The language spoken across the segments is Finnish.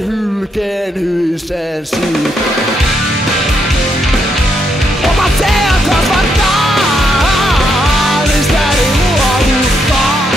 hylkeen hyisen siitä. Oma selkä kasvattaa, lisäri luovuttaa.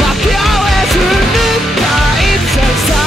Lattialle synnyttää itsensä.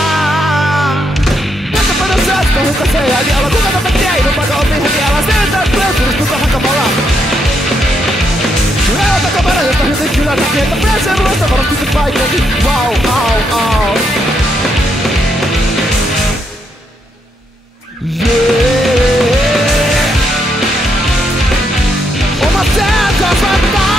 Tästä paljon säästä hukasee ja vielä kuka tämä tiedä, vaikka on mihin vielä. Sentään pressuus, kuka hakamalla. Kyllä on takamara, hyvin kyllä näkee, että pääsee luosta varmasti se paikka.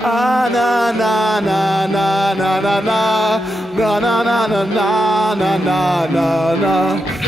Ah, na na na na na na na na na na na na na na na na. Na na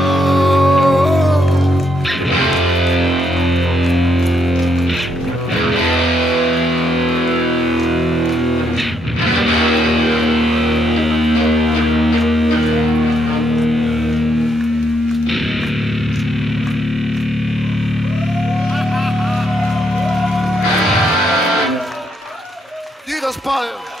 fire.